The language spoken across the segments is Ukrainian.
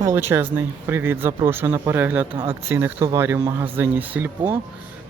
Величезний привіт, запрошую на перегляд акційних товарів в магазині Сільпо.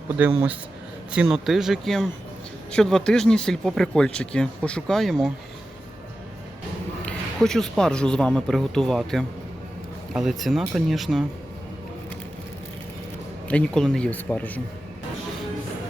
Подивимось цінотижики. Що два тижні сільпо прикольчики. Пошукаємо. Хочу спаржу з вами приготувати. Але ціна, звісно. Я ніколи не їв спаржу.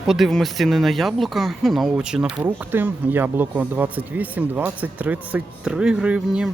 Подивимось ціни на яблука, ну, на овочі, на фрукти. Яблуко 28, 20, 33 гривні.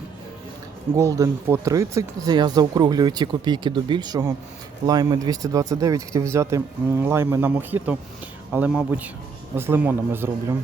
Голден по 30. Я заокруглюю ті копійки до більшого. Лайми 229. Хотів взяти лайми на мохіто, але, мабуть, з лимонами зроблю.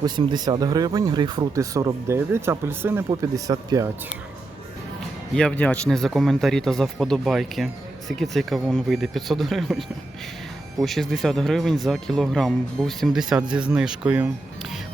По 70 гривень, грейпфрути 49, апельсини по 55. Я вдячний за коментарі та за вподобайки. Скільки цей кавун вийде? 500 гривень? По 60 гривень за кілограм. Був 70 зі знижкою.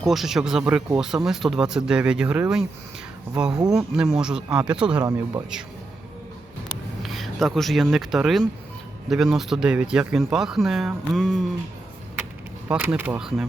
Кошечок з абрикосами 129 гривень. Вагу не можу. А, 500 грамів бачу. Також є нектарин 99. Як він пахне? пахне, пахне.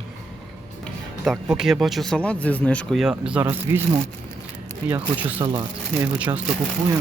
Так, поки я бачу салат зі знижкою, я зараз візьму. Я хочу салат. Я його часто купую.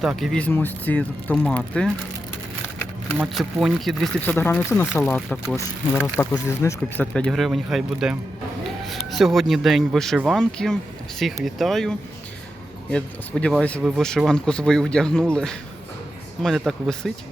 Так, і візьму ці томати. Мацюпоньки 250 грамів. Це на салат також. Зараз також зі знижкою 55 гривень, хай буде. Сьогодні день вишиванки. Всіх вітаю. Я сподіваюся, ви вишиванку свою вдягнули. У мене так висить.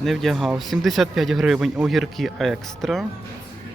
Не вдягав. 75 гривень огірки екстра.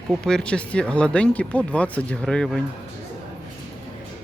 Пупирчасті, гладенькі по 20 гривень.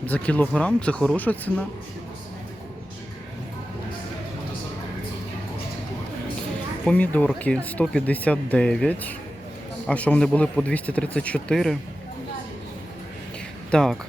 За кілограм це хороша ціна. Помідорки 159. А що вони були по 234? Так.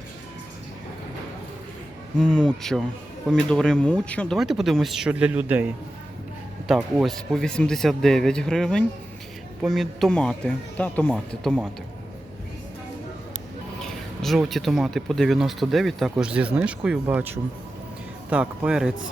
Мучо. Помідори мучо. Давайте подивимось, що для людей. Так, ось по 89 гривень. Помі... Томати. Та, томати, томати. Жовті томати по 99, також зі знижкою бачу. Так, перець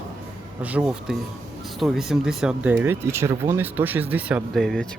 жовтий 189 і червоний 169.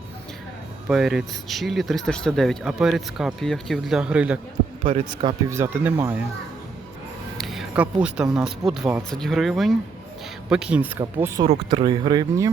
Перець чилі 369, а перець капі, я хотів для гриля перець капі взяти, немає. Капуста в нас по 20 гривень. Пекінська по 43 гривні.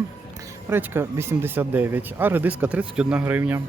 Редька 89, а редиска 31 гривня.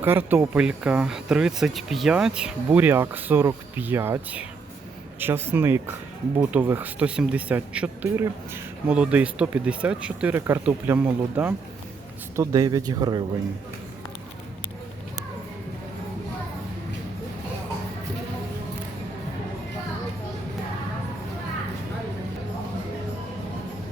Картопелька 35, буряк 45, часник бутових 174, молодий 154, картопля молода 109 гривень.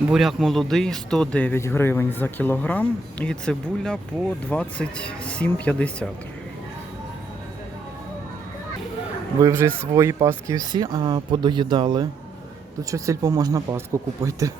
Буряк молодий 109 гривень за кілограм і цибуля по 27,50. Ви вже свої паски всі подоїдали. Тут щось сільпо можна паску купити.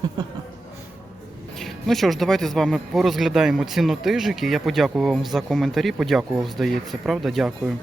Ну що ж, давайте з вами порозглядаємо цінотижики. Я подякую вам за коментарі, подякував, здається, правда? Дякую.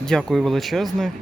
Дякую величезне.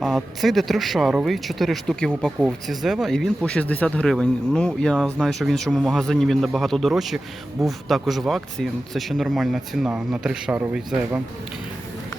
А це йде тришаровий, 4 штуки в упаковці Зева, і він по 60 гривень. Ну, я знаю, що в іншому магазині він набагато дорожчий. Був також в акції. Це ще нормальна ціна на тришаровий Зева.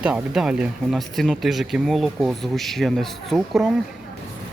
Так, далі у нас цінотижики молоко згущене з цукром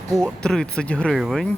по 30 гривень.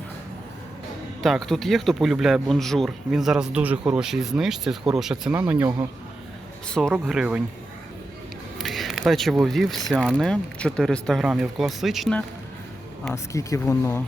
Так, тут є хто полюбляє бонжур. Він зараз дуже хорошій знижці, хороша ціна на нього. 40 гривень. Печиво вівсяне, 400 грамів класичне. А скільки воно?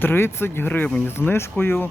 30 гривень. Знижкою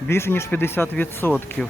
більше ніж 50%.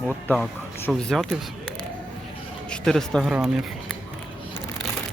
От так. Що взяти? 400 грамів.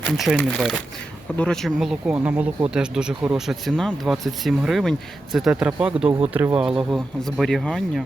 Нічого не беру. До речі, молоко на молоко теж дуже хороша ціна. 27 гривень. Це тетрапак довготривалого зберігання.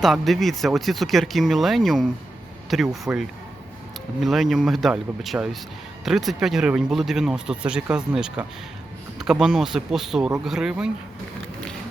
Так, дивіться, оці цукерки Millennium трюфель. Millennium мигдаль, вибачаюсь. 35 гривень, були 90, це ж яка знижка. Кабаноси по 40 гривень.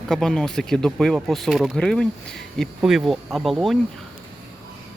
Кабаносики до пива по 40 гривень. І пиво Абалонь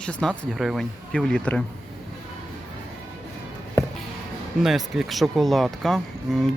16 гривень, пів літри. Несквік шоколадка.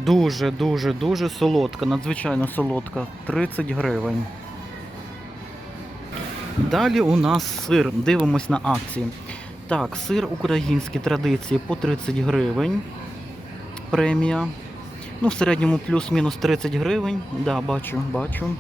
Дуже, дуже, дуже солодка, надзвичайно солодка. 30 гривень. Далі у нас сир. Дивимось на акції. Так, сир українські традиції по 30 гривень. Премія. Ну, в середньому плюс-мінус 30 гривень. Да, бачу, бачу.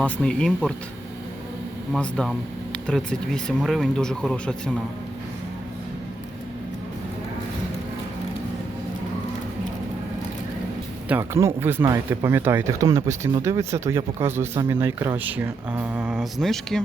Власний імпорт. Маздам. 38 гривень, дуже хороша ціна. Так, ну ви знаєте, пам'ятаєте, хто мене постійно дивиться, то я показую самі найкращі а, знижки.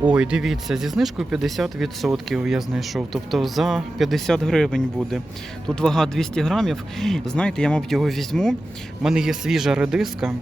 Ой, дивіться, зі знижкою 50% я знайшов. Тобто за 50 гривень буде. Тут вага 200 грамів. Знаєте, я, мабуть, його візьму. У мене є свіжа редиска.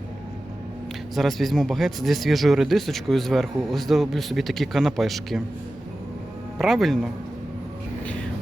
Зараз візьму багет зі свіжою редисочкою зверху. Ось зроблю собі такі канапешки. Правильно?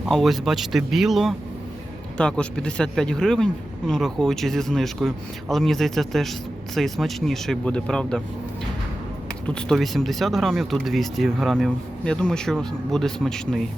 А ось бачите, біло. Також 55 гривень, ну раховуючи зі знижкою. Але мені здається, теж цей смачніший буде, правда? Тут 180 грамів, тут 200 грамів. Я думаю, що буде смачний.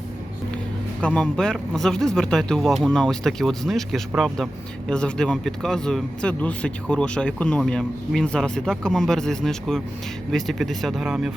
Камамбер. Завжди звертайте увагу на ось такі от знижки, ж правда. Я завжди вам підказую. Це досить хороша економія. Він зараз і так камамбер зі знижкою 250 грамів.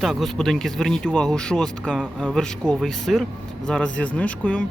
Так, господинки, зверніть увагу, шостка е, вершковий сир. Зараз зі знижкою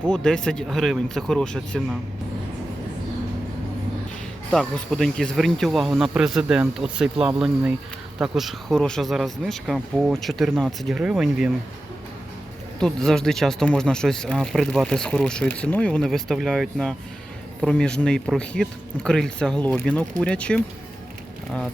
по 10 гривень. Це хороша ціна. Так, господинки, зверніть увагу на президент, оцей плавлений. Також хороша зараз знижка по 14 гривень він. Тут завжди часто можна щось придбати з хорошою ціною. Вони виставляють на проміжний прохід крильця глобіно курячі.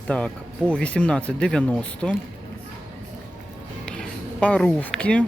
Так, по 18,90. Парувки.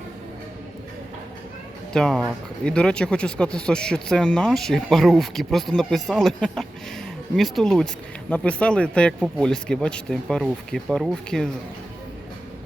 Так, і до речі, хочу сказати, що це наші парувки. Просто написали місто Луцьк. Написали так як по-польськи, бачите, парувки. Парувки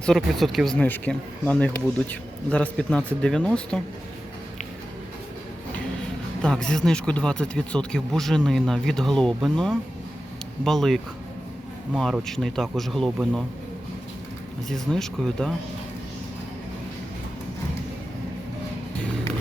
40% знижки на них будуть. Зараз 15,90. Так, зі знижкою 20% буженина від Глобино. Балик марочний, також Глобино. Зі знижкою, так? Да?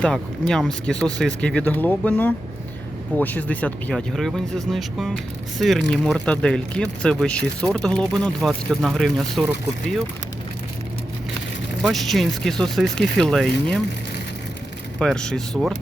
Так, нямські сосиски від Глобино по 65 гривень зі знижкою. Сирні мортадельки, це вищий сорт Глобино, 21 гривня 40 копійок. Бащинські сосиски філейні. Перший сорт.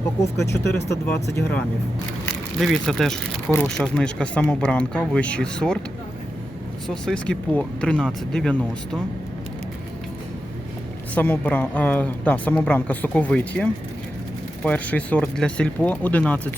Упаковка 420 грамів. Дивіться, теж хороша знижка самобранка, вищий сорт. Сосиски по 13,90. Самобра... а, да, самобранка соковиті. Перший сорт для сільпо 11,40.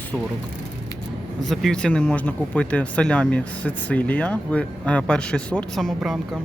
За півціни можна купити салямі Сицилія. Е, перший сорт самобранка.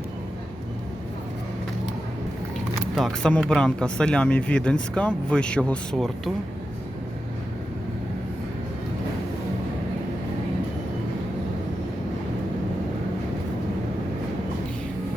Так, самобранка салямі віденська вищого сорту.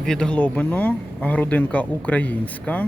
Від Глобино, грудинка українська.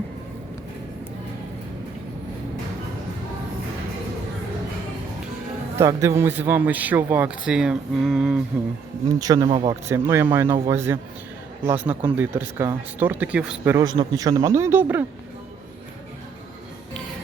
Так, дивимось з вами, що в акції. Мгм, Нічого нема в акції. Ну, я маю на увазі власна кондитерська. З тортиків, з пирожнок, нічого нема. Ну і добре.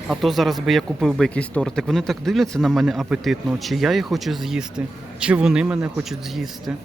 А то зараз би я купив би якийсь тортик. Вони так дивляться на мене апетитно, чи я їх хочу з'їсти, чи вони мене хочуть з'їсти.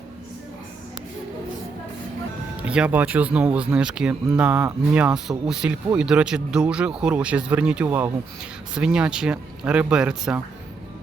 Я бачу знову знижки на м'ясо у сільпо і, до речі, дуже хороші. Зверніть увагу. Свинячі реберця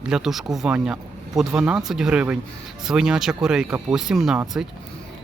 для тушкування по 12 гривень, свиняча корейка по 17,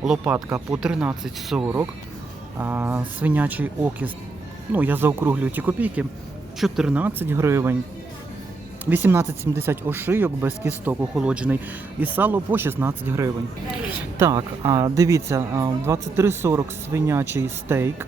лопатка по 13,40, а, свинячий окіс, ну я заокруглюю ті копійки, 14 гривень. 18,70 ошийок без кісток охолоджений і сало по 16 гривень. Так, а, дивіться, а, 23,40 свинячий стейк.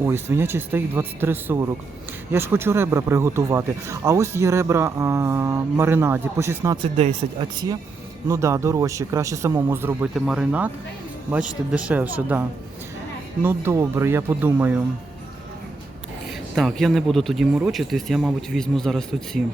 Ой, свинячий стейк 23,40. Я ж хочу ребра приготувати. А ось є ребра а, маринаді по 16,10. А ці, ну да, дорожчі. Краще самому зробити маринад. Бачите, дешевше, да. Ну добре, я подумаю. Так, я не буду тоді морочитись, я, мабуть, візьму зараз оці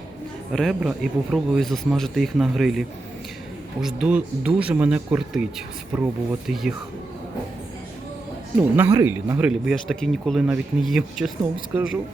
ребра і попробую засмажити їх на грилі. Уж дуже мене кортить спробувати їх. Ну, на грилі, на грилі, бо я ж таки ніколи навіть не їв, чесно вам скажу.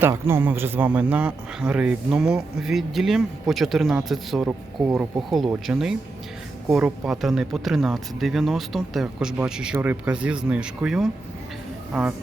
Так, ну а ми вже з вами на рибному відділі. По 14,40 короб охолоджений. Короб паттерний по 13,90. Також бачу, що рибка зі знижкою.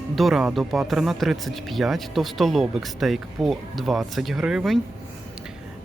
Дорадо паттерна 35, товстолобик стейк по 20 гривень.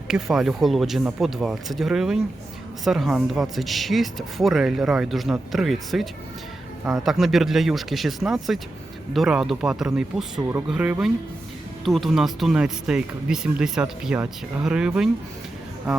Кефаль охолоджена по 20 гривень. Сарган 26, форель райдужна 30. А, так, набір для юшки 16. Дорадо паттерний по 40 гривень. Тут у нас тунець стейк 85 гривень.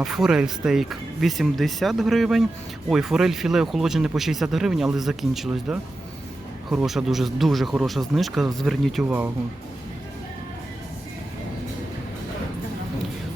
Форель стейк 80 гривень. Ой, форель філе охолоджене по 60 гривень, але закінчилось, да? Хороша, дуже, дуже хороша знижка, зверніть увагу.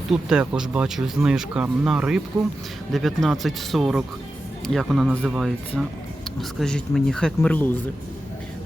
Тут також бачу знижка на рибку 19,40. Як вона називається? Скажіть мені, хек мерлузи.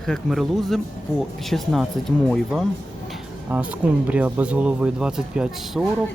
Хек мерлузи по 16 мойва. Скумбрія без голови 25,40.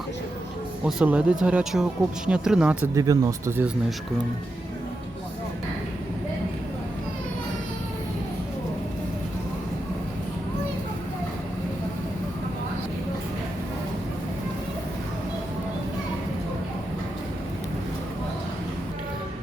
Оселедець гарячого копчення 13,90 зі знижкою.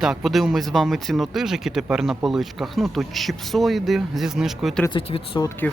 Так, подивимось з вами цінотижики тепер на поличках. Ну тут чіпсоїди зі знижкою 30%,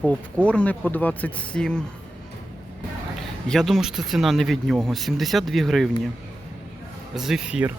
попкорни по 27. Я думаю, що це ціна не від нього. 72 гривні. Зефір.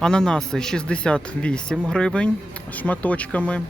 Ананаси 68 гривень шматочками.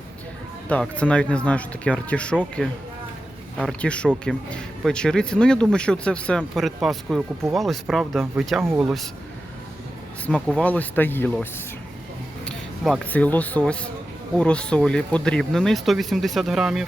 Так, це навіть не знаю, що таке артішоки. Артішоки. Печериці. Ну, я думаю, що це все перед Паскою купувалось, правда, витягувалось, смакувалось та їлось. В акції лосось у розсолі подрібнений 180 грамів.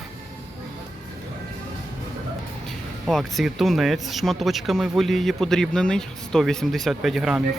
Акції тунець з шматочками в олії подрібнений 185 грамів.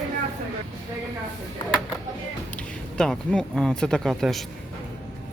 Так, ну це така теж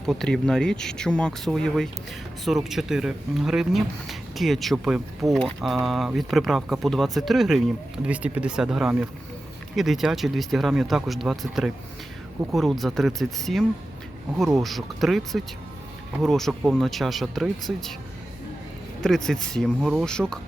потрібна річ. Чумак соєвий 44 гривні. Кетчупи по, від приправка по 23 гривні 250 грамів. І дитячий 200 грамів також 23. Кукурудза 37, горошок 30, горошок повна чаша 30. 37 горошок.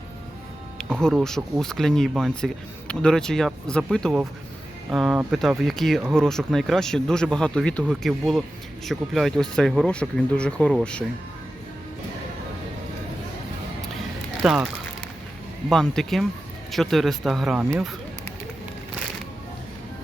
Горошок у скляній банці. До речі, я запитував, питав, який горошок найкращий. Дуже багато відгуків було, що купляють ось цей горошок, він дуже хороший. Так, бантики 400 грамів.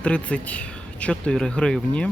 34 гривні.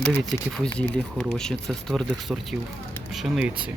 Дивіться, які фузілі хороші. Це з твердих сортів пшениці.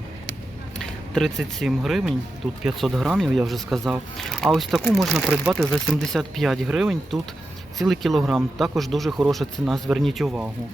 37 гривень, тут 500 грамів, я вже сказав. А ось таку можна придбати за 75 гривень. Тут цілий кілограм. Також дуже хороша ціна, зверніть увагу.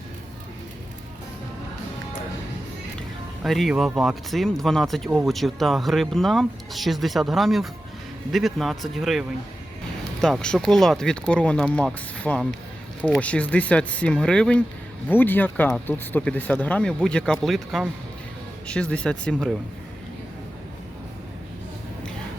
Ріва в акції 12 овочів та грибна з 60 грамів 19 гривень. Так, шоколад від Corona Max Fun по 67 гривень. Будь-яка, тут 150 грамів, будь-яка плитка 67 гривень.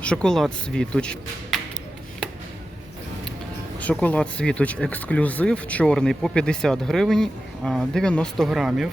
Шоколад світоч. Шоколад світоч ексклюзив, чорний по 50 гривень, 90 грамів.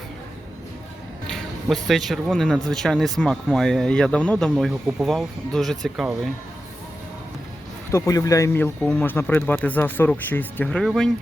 Ось цей червоний надзвичайний смак має. Я давно-давно його купував, дуже цікавий. Хто полюбляє мілку, можна придбати за 46 гривень.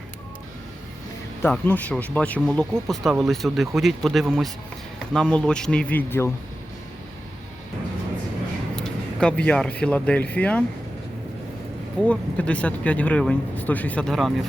Так, ну що ж, бачу, молоко поставили сюди. Ходіть, подивимось на молочний відділ. Кав'яр Філадельфія по 55 гривень 160 грамів.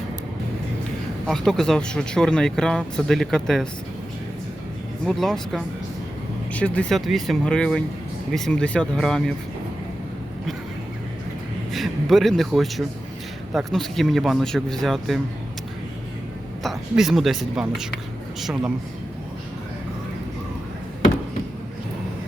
А хто казав, що чорна ікра це делікатес? Будь ласка, 68 гривень, 80 грамів. Бери не хочу. Так, ну скільки мені баночок взяти? Так, візьму 10 баночок. Що там?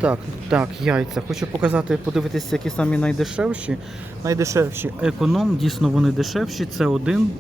Так, так, яйця. Хочу показати, подивитися, які самі найдешевші. Найдешевші економ, дійсно вони дешевші. Це один.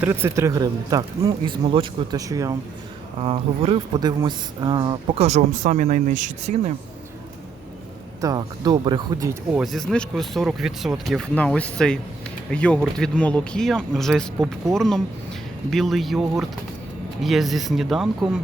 33 гривні. Так, ну і з молочкою, те, що я вам а, говорив, подивимось, а, покажу вам самі найнижчі ціни. Так, добре, ходіть. О, зі знижкою 40% на ось цей йогурт від Молокія, вже з попкорном. Білий йогурт. Є зі сніданком.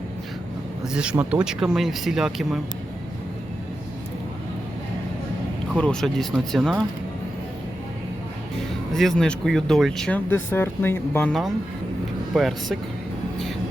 Зі шматочками всілякими. Хороша дійсно ціна. Зі знижкою Дольче десертний, банан, персик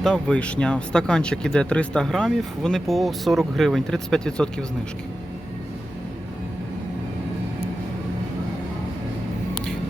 та вишня. Стаканчик іде 300 грамів, вони по 40 гривень, 35% знижки.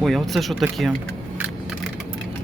Ой, а оце що таке?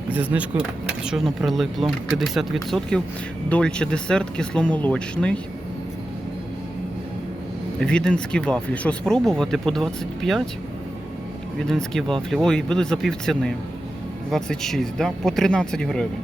Зі знижкою, що воно прилипло? 50%. Дольче десерт кисломолочний. Віденські вафлі. Що спробувати по 25? Віденські вафлі. Ой, будуть за пів ціни. 26, да? По 13 гривень.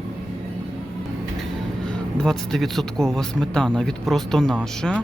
20% сметана від просто наше.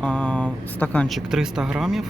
А, стаканчик 300 грамів.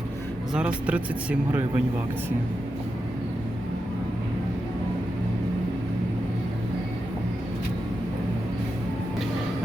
Зараз 37 гривень в акції.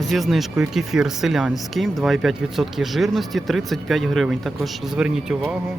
Зі знижкою кефір селянський, 2,5% жирності, 35 гривень. Також зверніть увагу.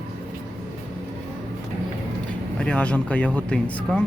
Ряжанка яготинська.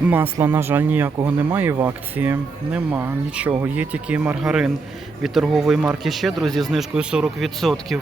Масла, на жаль, ніякого немає в акції. Нема нічого. Є тільки маргарин від торгової марки Щедро зі знижкою 40%.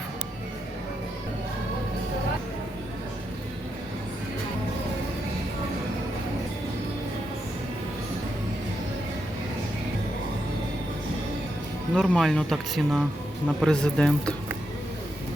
Нормально так ціна на президент.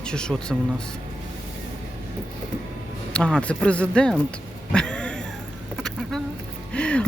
Чи що це у нас? Ага, це президент.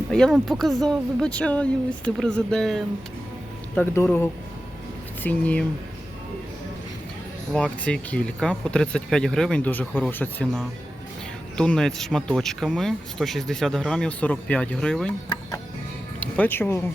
А я вам показав, вибачаюсь, це президент. Так дорого в ціні. В акції кілька. По 35 гривень дуже хороша ціна. Тунець шматочками 160 грамів, 45 гривень. Печиво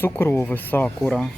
цукрове сакура.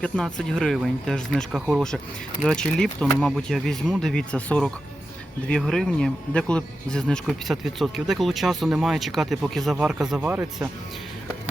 15 гривень, теж знижка хороша. До речі, Ліптон, мабуть, я візьму, дивіться, 42 гривні. Деколи зі знижкою 50%. Деколи часу немає чекати, поки заварка завариться.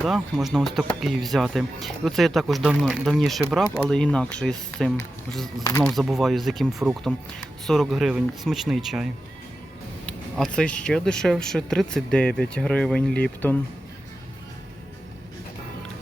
Да? Можна ось такий взяти. Оце я також давно, давніше брав, але інакше із цим. Знов забуваю з яким фруктом. 40 гривень. Смачний чай. А це ще дешевше 39 гривень Ліптон.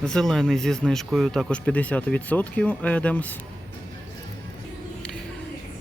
Зелений зі знижкою також 50% Едемс.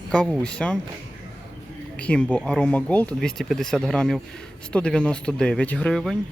Кавуся. Кімбо Aroma Gold 250 грамів 199 гривень.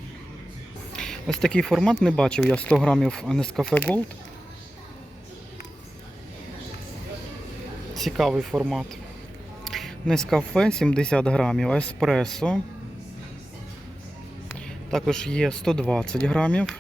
Ось такий формат не бачив я 100 грамів Nescafe Gold. Цікавий формат. Nescafe 70 грамів, еспресо. Також є 120 грамів.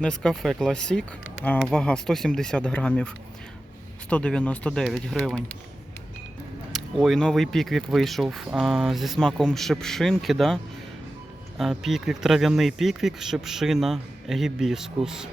Nescafe Classic, вага 170 грамів, 199 гривень. Ой, новий піквік вийшов а, зі смаком шипшинки, да? А, Піквік, трав'яний піквік, шипшина, гібіскус.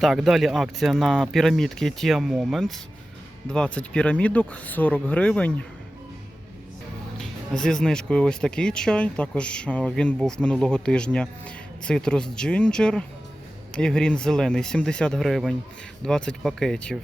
Так, далі акція на пірамідки Tia Moments. 20 пірамідок, 40 гривень. Зі знижкою ось такий чай. Також він був минулого тижня. Citrus Ginger і грін зелений 70 гривень, 20 пакетів.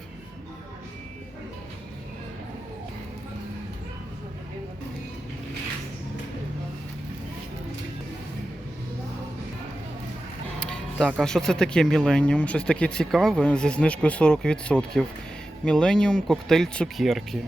Так, а що це таке Міленіум? Щось таке цікаве зі знижкою 40%. Міленіум коктейль цукерки.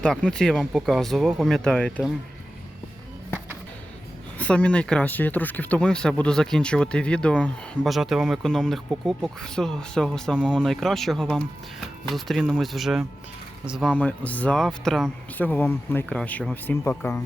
Так, ну ці я вам показував, пам'ятаєте. Самі найкращі. Я трошки втомився, буду закінчувати відео. Бажати вам економних покупок. Всього, всього самого найкращого вам. Зустрінемось вже з вами завтра. Всього вам найкращого. Всім пока.